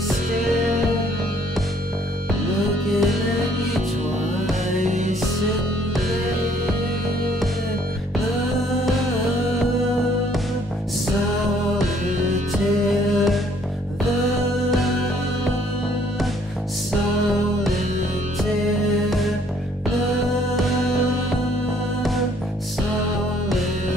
silently